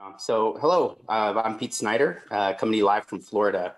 Um, so, hello, uh, I'm Pete Snyder, uh, coming to you live from Florida,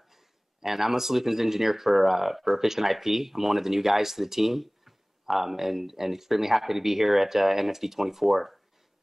and I'm a solutions engineer for uh, for EfficientIP. I'm one of the new guys to the team, um, and and extremely happy to be here at uh, NFD 24.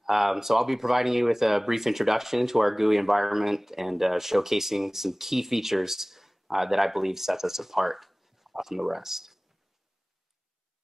Um, so, I'll be providing you with a brief introduction to our GUI environment and uh, showcasing some key features uh, that I believe sets us apart from the rest.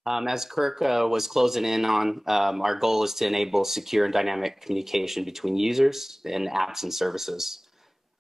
Um, as Kirk uh, was closing in on, um, our goal is to enable secure and dynamic communication between users and apps and services.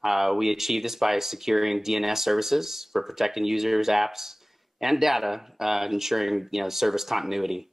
Uh, we achieve this by securing DNS services for protecting users, apps, and data, uh, ensuring you know service continuity.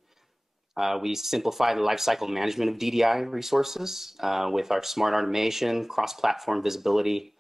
Uh, we simplify the lifecycle management of DDI resources uh, with our smart automation, cross-platform visibility,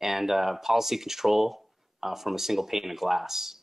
and uh, policy control from a single pane of glass.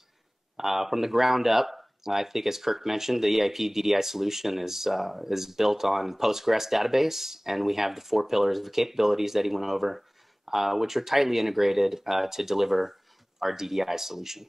from the ground up, I think, as Kirk mentioned, the EIP DDI solution is uh, is built on Postgres database, and we have the four pillars of capabilities that he went over, uh, which are tightly integrated uh, to deliver our DDI solution.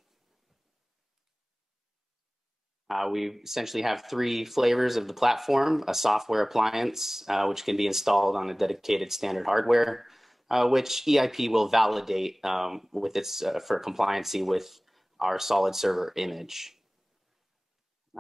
Uh, we essentially have three flavors of the platform: a software appliance, uh, which can be installed on a dedicated standard hardware, uh, which EIP will validate um, with its for compliancy with our SOLIDserver image.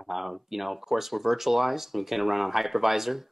Uh, you know, of course, we're virtualized. We can run on hypervisor,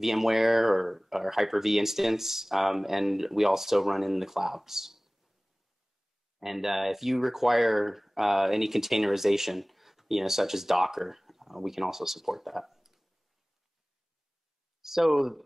VMware, or, or Hyper-V instance, um, and we also run in the clouds. And uh, if you require uh, any containerization, you know, such as Docker, uh, we can also support that. So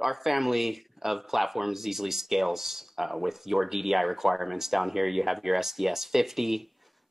our family of platforms easily scales uh, with your DDI requirements. Down here, you have your SDS 50,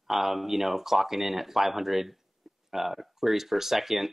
um, you know, clocking in at 500 uh, queries per second,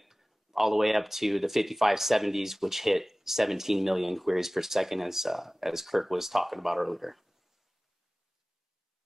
all the way up to the 5570s, which hit 17 million queries per second, as, uh, as Kirk was talking about earlier.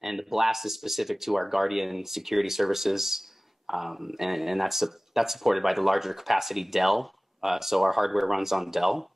And the blast is specific to our Guardian security services, um, and, and that's, that's supported by the larger capacity Dell. Uh, so our hardware runs on Dell.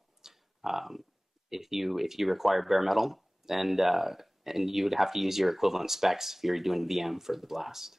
Um, if you if you require bare metal, and uh, and you would have to use your equivalent specs if you're doing VM for the blast.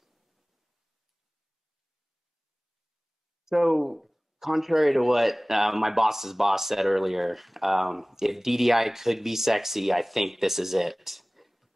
So, contrary to what uh, my boss's boss said earlier, um, if DDI could be sexy, I think this is it.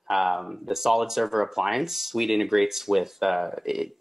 Um, the SOLIDserver appliance suite integrates with uh,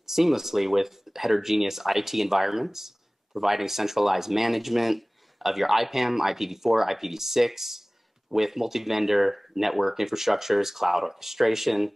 seamlessly with heterogeneous IT environments, providing centralized management of your IPAM, IPv4, IPv6, with multi-vendor network infrastructures, cloud orchestration,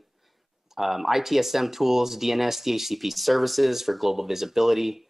um, ITSM tools, DNS, DHCP services for global visibility,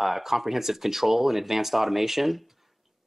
uh, comprehensive control and advanced automation,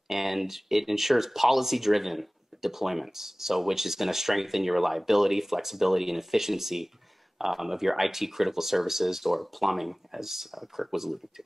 and it ensures policy-driven deployments. So, which is going to strengthen your reliability, flexibility, and efficiency um, of your IT critical services or plumbing, as uh, Kirk was alluding to.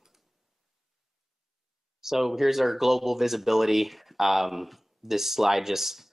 So here's our global visibility. Um, this slide just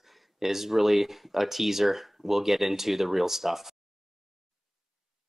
is really a teaser. We'll get into the real stuff.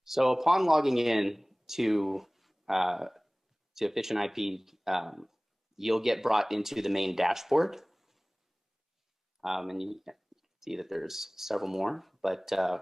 So upon logging in to uh, to EfficientIP, um, you'll get brought into the main dashboard. Um, and you see that there's several more, but uh,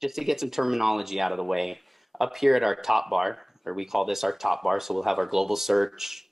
just to get some terminology out of the way, up here at our top bar, or we call this our top bar, so we'll have our global search.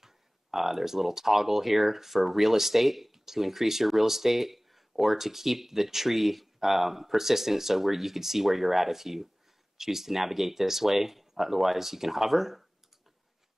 Uh, there's a little toggle here for real estate to increase your real estate or to keep the tree um, persistent so where you can see where you're at if you choose to navigate this way. Otherwise, you can hover.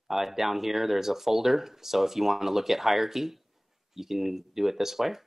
Uh, down here, there's a folder. So if you want to look at hierarchy, you can do it this way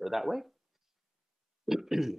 or that way.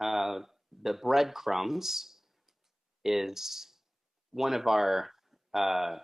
uh, the breadcrumbs is one of our, uh,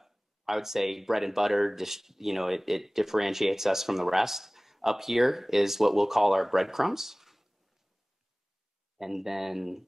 I would say, bread and butter. Just, you know, it, it differentiates us from the rest. Up here is what we'll call our breadcrumbs. And then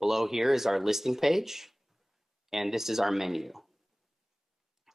below here is our listing page and this is our menu.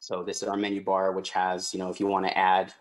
So this is our menu bar, which has, you know, if you want to add,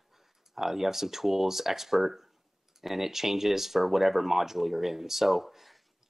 uh, you have some tools, expert, and it changes for whatever module you're in. So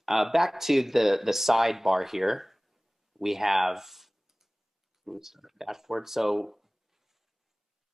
uh, back to the, the sidebar here, we have dashboard. So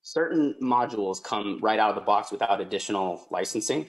certain modules come right out of the box without additional licensing.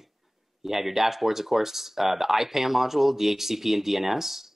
You have your dashboards, of course, uh, the IPAM module, DHCP and DNS.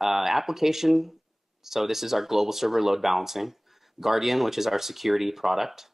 Uh, application so this is our global server load balancing. Guardian, which is our security product.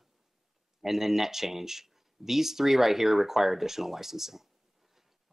And then NetChange. These three right here require additional licensing.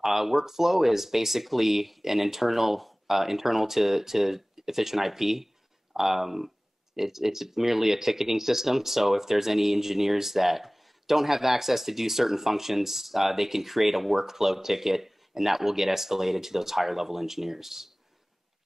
Uh, workflow is basically an internal uh, internal to, to EfficientIP. Um, it's, it's merely a ticketing system. So if there's any engineers that don't have access to do certain functions, uh, they can create a workflow ticket and that will get escalated to those higher level engineers.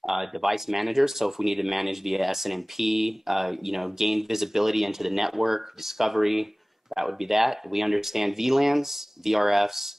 Uh, device managers. So if we need to manage via SNMP, uh, you know, gain visibility into the network, discovery, that would be that. We understand VLANs, VRFs,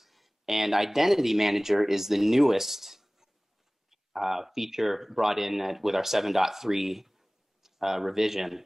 and identity manager is the newest uh, feature brought in at, with our 7.3 uh, revision.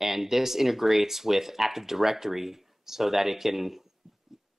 And this integrates with Active Directory so that it can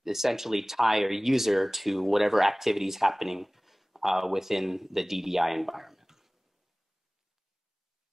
essentially tie a user to whatever activity is happening uh, within the DDI environment.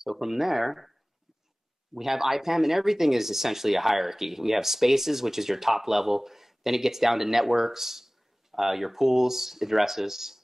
So from there, we have IPAM and everything is essentially a hierarchy. We have spaces, which is your top level. Then it gets down to networks, uh, your pools, addresses,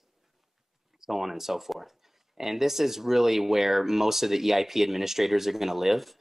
so on and so forth. And this is really where most of the EIP administrators are going to live.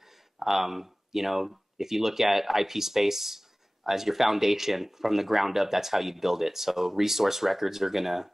Um, you know, if you look at IP space as your foundation from the ground up, that's how you build it. So resource records are going to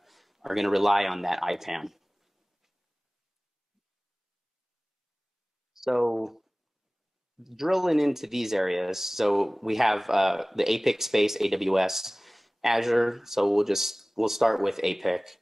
are going to rely on that IPAM. So drilling into these areas, so we have uh, the APIC space, AWS, Azure. So we'll just we'll start with APIC.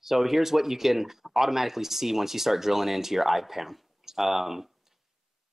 So here's what you can automatically see once you start drilling into your IPAM. Um,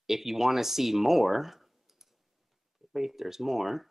if you want to see more, wait, there's more.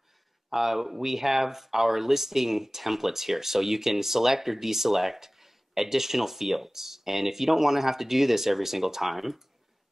Uh, we have our listing templates here. So you can select or deselect additional fields. And if you don't want to have to do this every single time,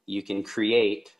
you can create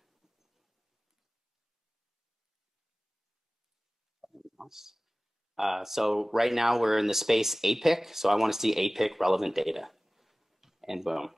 uh, so right now we're in the space APIC. So I want to see APIC relevant data and boom.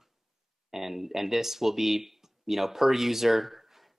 And, and this will be, you know, per user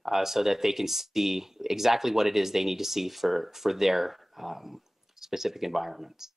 uh, so that they can see exactly what it is they need to see for, for their um, specific environments.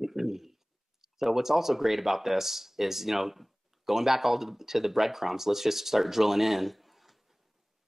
so what's also great about this is, you know, going back all to, to the breadcrumbs, let's just start drilling in.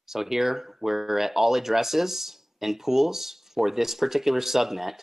So here we're at all addresses and pools for this particular subnet,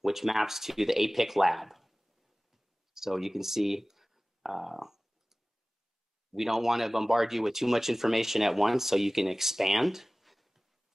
which maps to the APIC lab. So you can see uh, we don't want to bombard you with too much information at once, so you can expand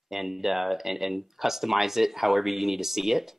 and, uh, and, and customize it however you need to see it.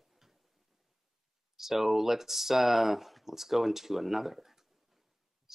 So let's, uh, let's go into another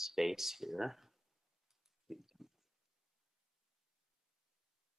space here.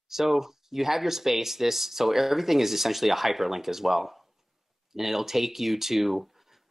So you have your space, this, so everything is essentially a hyperlink as well. And it'll take you to,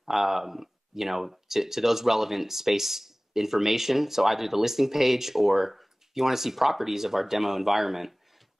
um, you know, to, to those relevant space information. So either the listing page or if you want to see properties of our demo environment,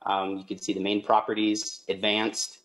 um, you can see the main properties, advanced.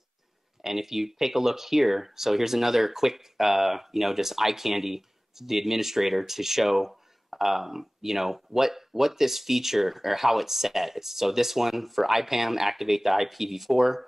And if you take a look here, so here's another quick, uh, you know, just eye candy for the administrator to show, um, you know, what what this feature or how it's set. It's, so this one for IPAM, activate the IPv4.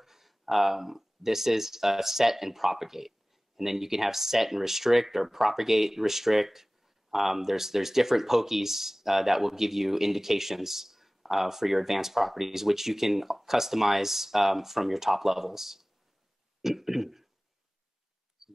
Um, this is uh, set and propagate. And then you can have set and restrict or propagate, restrict. Um, there's, there's different pokies uh, that will give you indications uh, for your advanced properties, which you can customize um, from your top levels. so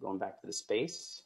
going back to the space.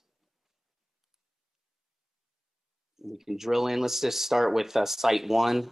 We can drill in. Let's just start with uh, site one.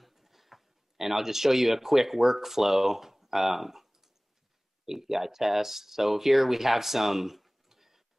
And I'll just show you a quick workflow um, API test. So here we have some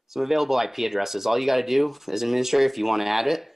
some available IP addresses. All you got to do as an administrator, if you want to add it,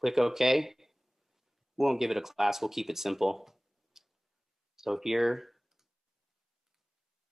click OK. We won't give it a class. We'll keep it simple. So here,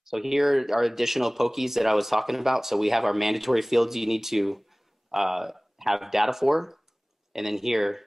so here are additional pokies that I was talking about. So we have our mandatory fields you need to uh, have data for. And then here,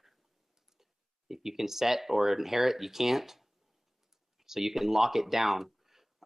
if you can set or inherit, you can't. So you can lock it down.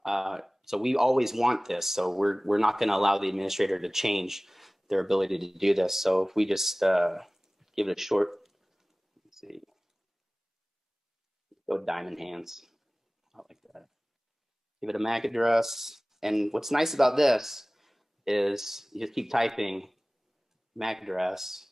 Uh, so we always want this. So we're, we're not going to allow the administrator to change their ability to do this. So if we just uh, give it a short, let's see, go diamond hands. I like that. Give it a MAC address. And what's nice about this is you just keep typing MAC address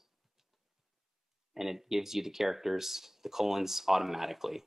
and it gives you the characters, the colons automatically.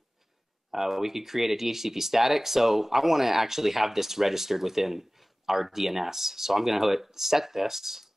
Uh, we could create a DHCP static. So I want to actually have this registered within our DNS. So I'm going to set this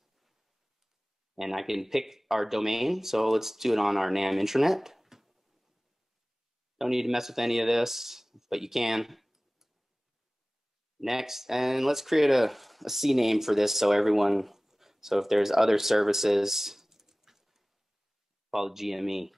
and I can pick our domain. So let's do it on our NAM intranet. Don't need to mess with any of this, but you can. Next, and let's create a, a CNAME for this so everyone, so if there's other services, called GME.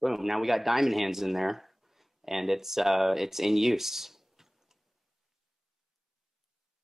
Boom, now we got diamond hands in there and it's, uh, it's in use.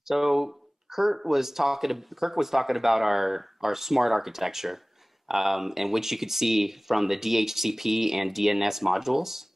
So Kurt was talking, Kirk was talking about our, our smart architecture, um, and which you could see from the DHCP and DNS modules.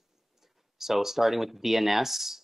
So starting with DNS,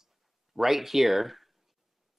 right here,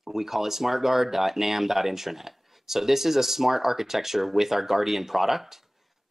we call it smartguard.nam.intranet. So this is a smart architecture with our Guardian product.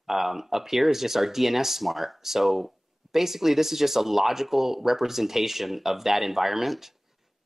Um, up here is just our DNS smart. So basically this is just a logical representation of that environment.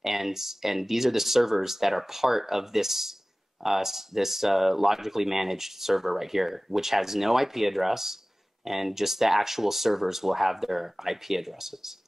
And, and these are the servers that are part of this, uh, this uh, logically managed server right here, which has no IP address and just the actual servers will have their IP addresses.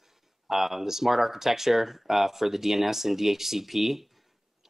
Um, the smart architecture uh, for the DNS and DHCP,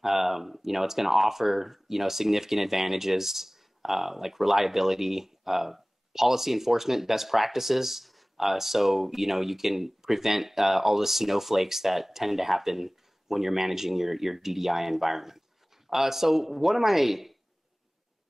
um, you know, it's going to offer, you know, significant advantages uh, like reliability, uh, policy enforcement, best practices, uh, so, you know, you can prevent uh, all the snowflakes that tend to happen when you're managing your, your DDI environment. Uh, so one of my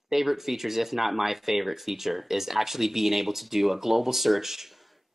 favorite features, if not my favorite feature, is actually being able to do a global search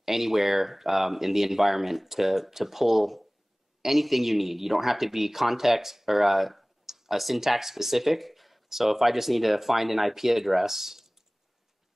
anywhere um, in the environment to, to pull anything you need. You don't have to be context or uh, a syntax specific. So if I just need to find an IP address,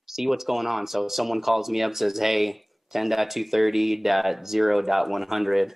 see what's going on. So if someone calls me up says, hey, 10.230.0.100,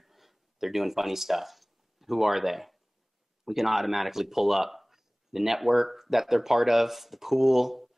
they're doing funny stuff. Who are they? We can automatically pull up the network that they're part of, the pool,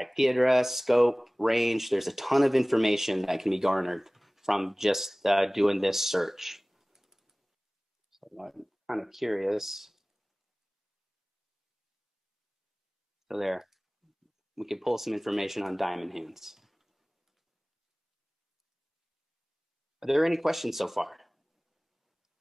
IP address, scope, range. There's a ton of information that can be garnered from just uh, doing this search. I'm kind of curious. So there, we could pull some information on diamond hands. Are there any questions so far?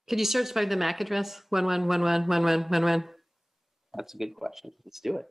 Could you search by the MAC address? One one one one one one one one. That's a good question. Let's do it.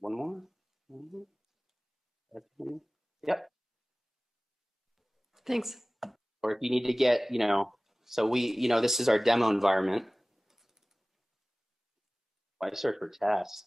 One more. Mm -hmm. Yep. Thanks. Or if you need to get, you know, so we, you know, this is our demo environment. I search for test,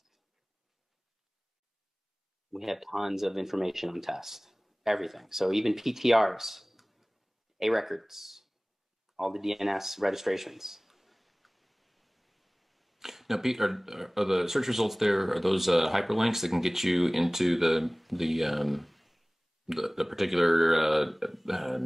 we have tons of information on test, everything. So even PTRs, A records, all the DNS registrations. Now, Pete, are, are the search results there? Are those uh, hyperlinks that can get you into the the um, the, the, particular uh, uh,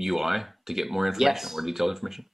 UI to get more information, yes. more detailed information?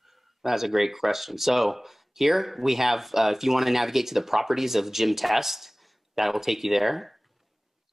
That's a great question. So here we have, uh, if you want to navigate to the properties of Gym Test, that will take you there.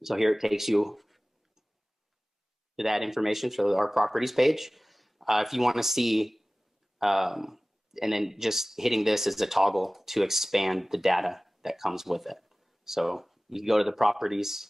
So here it takes you to that information, so our properties page. Uh, if you want to see, um, and then just hitting this as a toggle to expand the data that comes with it. So you go to the properties,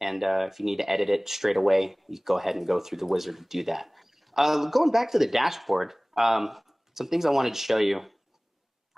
and uh, if you need to edit it straight away, you go ahead and go through the wizard to do that. Uh, going back to the dashboard, um, some things I wanted to show you.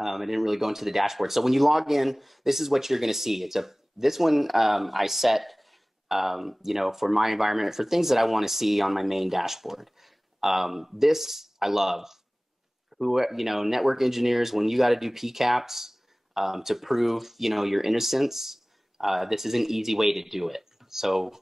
Um, I didn't really go into the dashboard. So when you log in, this is what you're going to see. It's a this one um, I set, um, you know, for my environment for things that I want to see on my main dashboard. Um, this I love. Who you know, network engineers when you got to do PCAPs um, to prove you know your innocence. Uh, this is an easy way to do it. So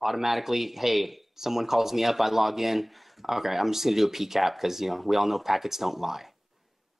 automatically, hey, someone calls me up, I log in. Okay, I'm just going to do a PCAP because you know we all know packets don't lie.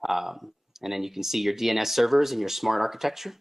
Um, and then you can see your DNS servers and your smart architecture.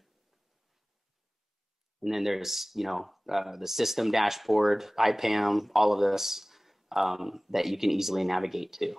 And then there's, you know, uh, the system dashboard, IPAM, all of this um, that you can easily navigate to.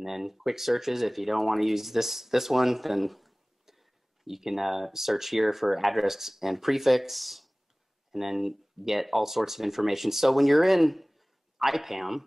And then quick searches, if you don't want to use this, this one, then you can uh, search here for address and prefix and then get all sorts of information. So when you're in IPAM,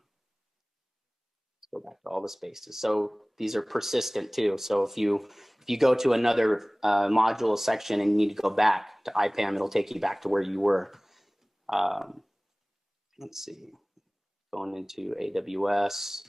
go back to all the spaces. So these are persistent too. So if you if you go to another uh, module section and you need to go back to IPAM, it'll take you back to where you were. Um, let's see, going into AWS.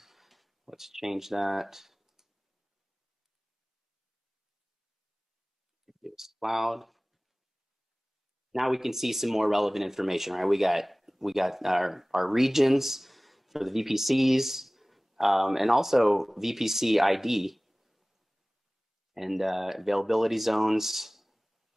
Let's change that. AWS Cloud. Now we can see some more relevant information, right? We got we got our, our regions for the VPCs um, and also VPC ID and uh, availability zones.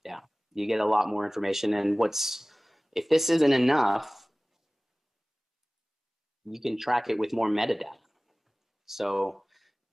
Yeah, you get a lot more information. And what's, if this isn't enough, you can track it with more metadata. So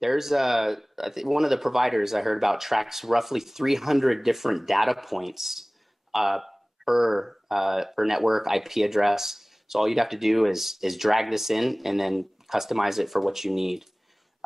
there's a, I think one of the providers I heard about tracks roughly 300 different data points uh, per, uh, per network IP address. So all you'd have to do is, is drag this in and then customize it for what you need.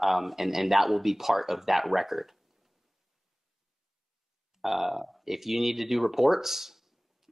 Um, and, and that will be part of that record. Uh, if you need to do reports,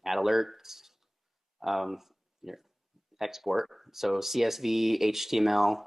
add alerts, um, export. So CSV, HTML,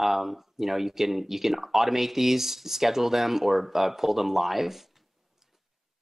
um, you know, you can you can automate these, schedule them, or uh, pull them live.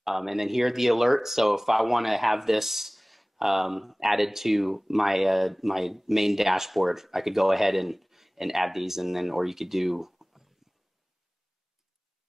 Um, and then here the alerts. So if I want to have this um, added to my uh, my main dashboard, I could go ahead and and add these, and then or you could do.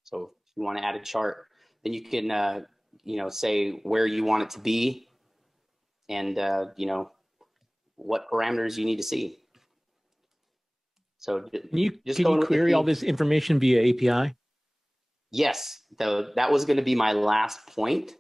So if you want to add a chart, then you can uh, you know say where you want it to be, and uh, you know what parameters you need to see. So can you can you query all this information via API? Yes, though that was going to be my last point.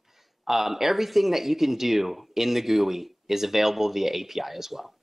Um, everything that you can do in the GUI is available via API as well.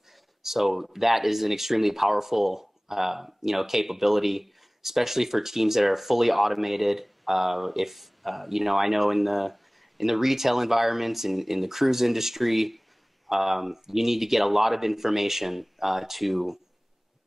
So that is an extremely powerful, uh, you know, capability, especially for teams that are fully automated. Uh, if uh, you know, I know in the in the retail environments, in in the cruise industry, um, you need to get a lot of information uh, to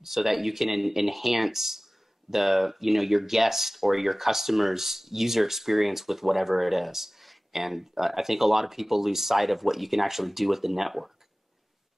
so that you can en- enhance the you know your guest or your customer's user experience with whatever it is. And uh, i think a lot of people lose sight of what you can actually do with the network.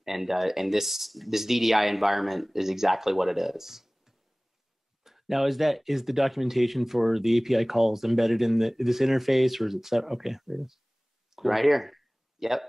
And uh, and this this ddi environment is exactly what it is. Now is that is the documentation for the api calls embedded in the, this interface or is it set okay there it is. Cool. right here. Yep.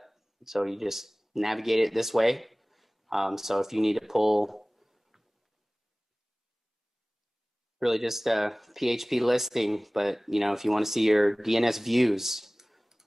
So you just navigate it this way. Um, so if you need to pull really just a php listing but you know if you want to see your dns views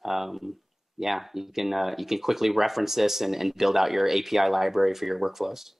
um, yeah, you can uh, you can quickly reference this and, and build out your API library for your workflows.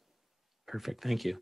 Perfect. Thank you.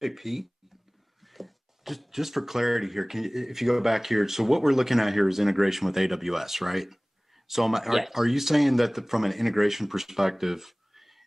Hey Pete, just just for clarity here, can you, if you go back here, so what we're looking at here is integration with AWS, right? So am I, are, yes. are you saying that the, from an integration perspective,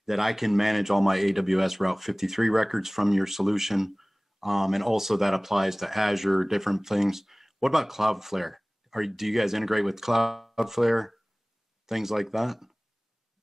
that I can manage all my AWS Route 53 records from your solution, um, and also that applies to Azure, different things? What about Cloudflare? are do you guys integrate with Cloudflare, things like that?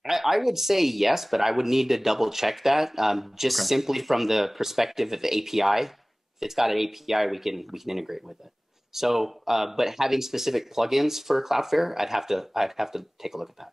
I, I would say yes, but I would need to double check that. Um, just okay. simply from the perspective of the API, if it's got an API, we can we can integrate with it. So, uh, but having specific plugins for Cloudflare, I'd have to I'd have to take a look at that.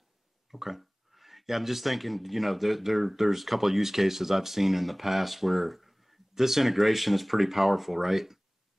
Okay. Yeah, I'm just thinking, you know, there, there there's a couple of use cases I've seen in the past where this integration is pretty powerful, right?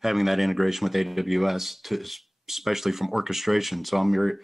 Having that integration with AWS to especially from orchestration. So I'm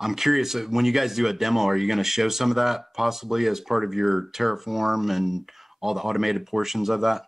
I'm curious uh, when you guys do a demo, are you going to show some of that possibly as part of your Terraform and all the automated portions of that?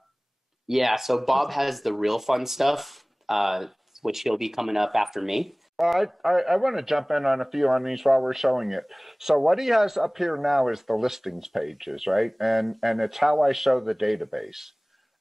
Yeah. So Bob has the real fun stuff, uh, which he'll be coming up after me. I, I, I want to jump in on a few on these while we're showing it. So what he has up here now is the listings pages, right? And and it's how I show the database.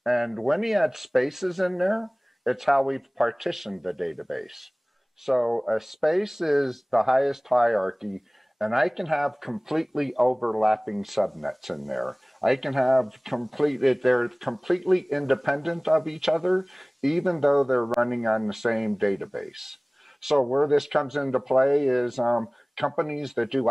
And when he add spaces in there, it's how we've partitioned the database. So a space is the highest hierarchy, and I can have completely overlapping subnets in there. I can have complete, they're completely independent of each other, even though they're running on the same database. So where this comes into play is um, companies that do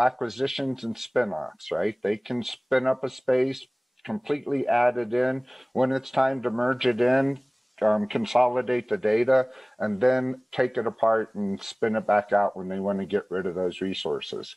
acquisitions and spin-offs, right? They can spin up a space, completely add it in. When it's time to merge it in, um, consolidate the data, and then take it apart and spin it back out when they want to get rid of those resources.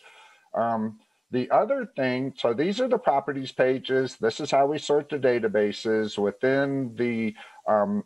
Um, the other thing, so these are the properties pages. This is how we sort the databases within the um,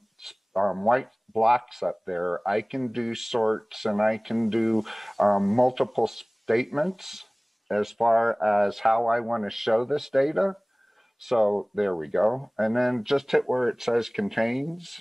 um, white blocks up there. I can do sorts and I can do um, multiple statements as far as how I want to show this data. So there we go. And then just hit where it says contains.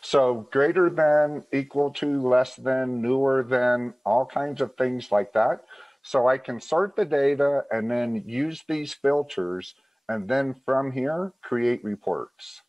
So greater than, equal to, less than, newer than, all kinds of things like that. So I can sort the data and then use these filters and then from here, create reports.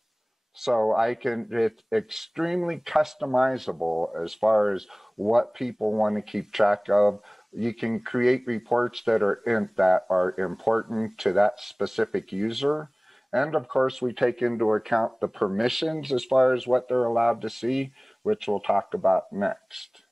So I can, it's extremely customizable as far as what people want to keep track of. You can create reports that are in, that are important to that specific user. And of course, we take into account the permissions as far as what they're allowed to see, which we'll talk about next.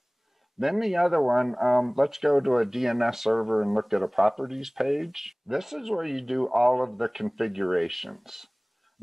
Then the other one, um, let's go to a DNS server and look at a properties page. This is where you do all of the configurations.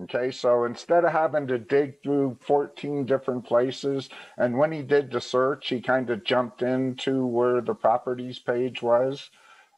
Okay, so instead of having to dig through 14 different places, and when he did the search, he kind of jumped into where the properties page was.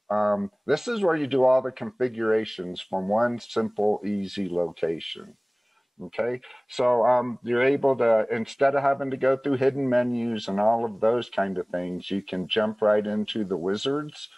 Um, this is where you do all the configurations from one simple, easy location. Okay, so um, you're able to, instead of having to go through hidden menus and all of those kind of things, you can jump right into the wizards.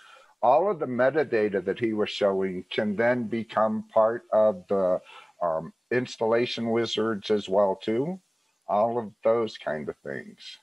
All of the metadata that he was showing can then become part of the um, installation wizards as well too. All of those kind of things.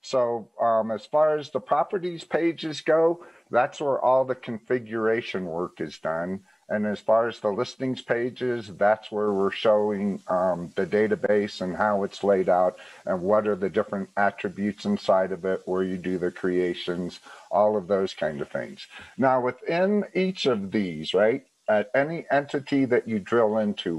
So um, as far as the properties pages go, that's where all the configuration work is done. And as far as the listings pages, that's where we're showing um, the database and how it's laid out and what are the different attributes inside of it, where you do the creations, all of those kind of things. Now, within each of these, right, at any entity that you drill into,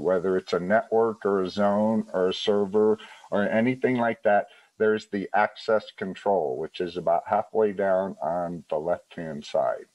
whether it's a network or a zone or a server or anything like that, there's the access control, which is about halfway down on the left-hand side.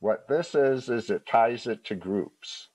What this is, is it ties it to groups.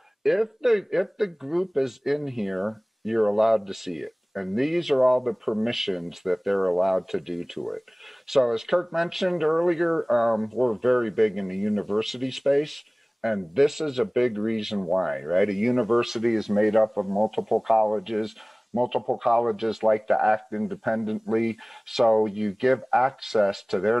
If the, if the group is in here, you're allowed to see it. And these are all the permissions that they're allowed to do to it. So as Kirk mentioned earlier, um, we're very big in the university space. And this is a big reason why, right? A university is made up of multiple colleges, multiple colleges like to act independently. So you give access to their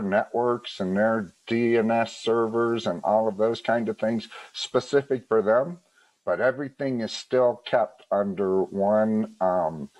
networks and their DNS servers and all of those kind of things specific for them. But everything is still kept under one um,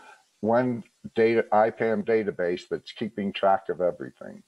one data IPAM database that's keeping track of everything.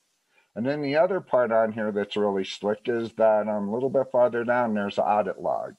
And then the other part on here that's really slick is that um, a little bit farther down, there's an audit log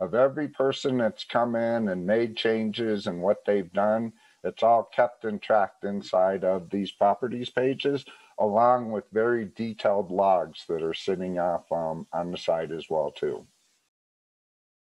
of every person that's come in and made changes and what they've done. It's all kept and tracked inside of these properties pages, along with very detailed logs that are sitting off um, on the side as well too.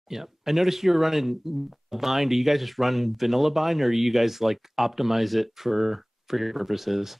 Yeah, I noticed you were running Bind. Do you guys just run vanilla Bind, or do you guys like optimize it for for your purposes?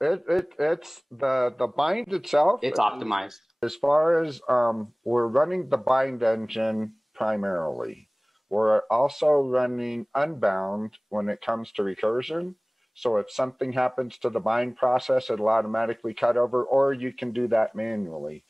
It, it it's the the bind itself. It's optimized. As far as um, we're running the bind engine primarily. We're also running unbound when it comes to recursion. So if something happens to the bind process, it'll automatically cut over, or you can do that manually.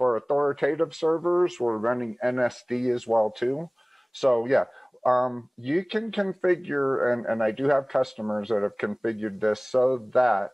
For authoritative servers, we're running NSD as well too. So yeah, um, you can configure, and, and I do have customers that have configured this so that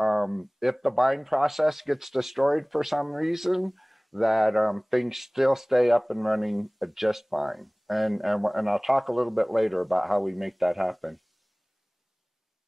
um, if the bind process gets destroyed for some reason, that um, things still stay up and running just fine. And, and, and I'll talk a little bit later about how we make that happen.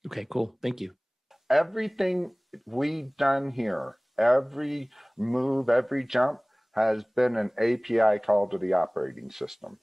Okay, cool. Thank you. Everything we've done here, every move, every jump has been an API call to the operating system,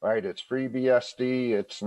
right? It's FreeBSD. It's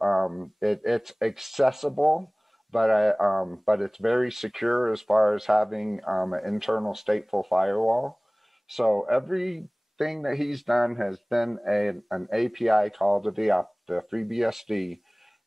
um, it, it's accessible but I um, but it's very secure as far as having um, an internal stateful firewall. So everything that he's done has been a, an API call to the the FreeBSD.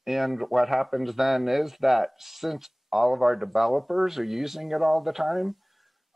And what happens then is that since all of our developers are using it all the time,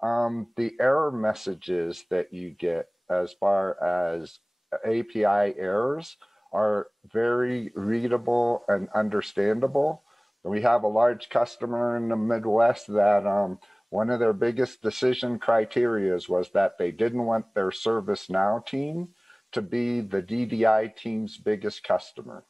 um, the error messages that you get as far as API errors are very readable and understandable. We have a large customer in the Midwest that um, one of their biggest decision criterias was that they didn't want their ServiceNow team to be the DDI team's biggest customer.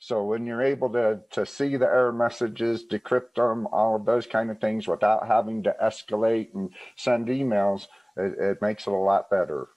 So when you're able to, to see the error messages, decrypt them, all of those kind of things without having to escalate and send emails, it, it makes it a lot better.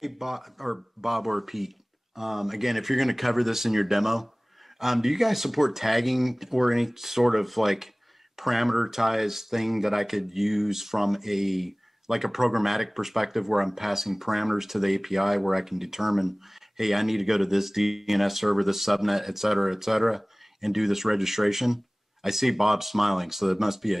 Hey, Bob or Bob or Pete. Um, again, if you're going to cover this in your demo, um, do you guys support tagging or any sort of like parameterized thing that I could use from a like a programmatic perspective where I'm passing parameters to the API where I can determine, hey, I need to go to this DNS server, this subnet, et cetera, et cetera, and do this registration. I see Bob smiling, so it must be a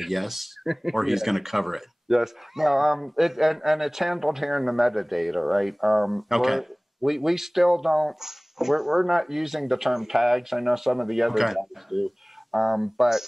yes, or he's Yeah. going to cover it. Yes, no, um, it, and, and it's handled here in the metadata, right? Um, Okay. We, we still don't, we're, we're not using the term tags. I know some of the other Okay. guys do. Um, but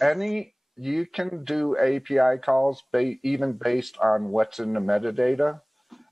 any, you can do API calls ba- even based on what's in the metadata.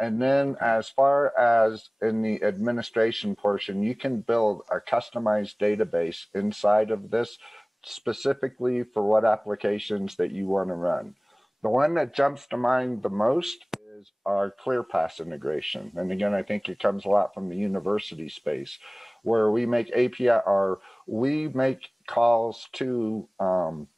And then as far as in the administration portion, you can build a customized database inside of this specifically for what applications that you want to run. The one that jumps to mind the most is our ClearPass integration. And again, I think it comes a lot from the university space where we make API or we make calls to um,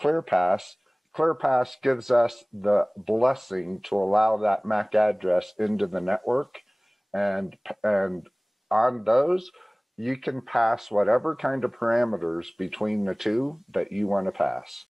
ClearPass. ClearPass gives us the blessing to allow that MAC address into the network. And, and on those, you can pass whatever kind of parameters between the two that you want to pass.